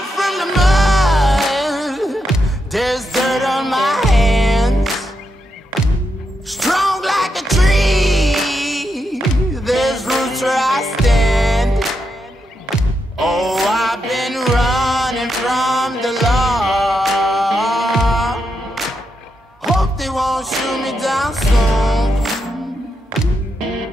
from the moon.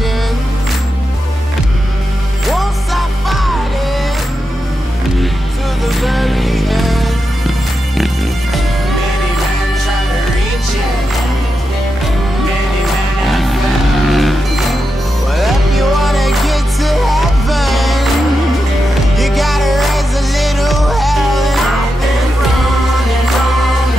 emotions. Won't stop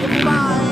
Goodbye.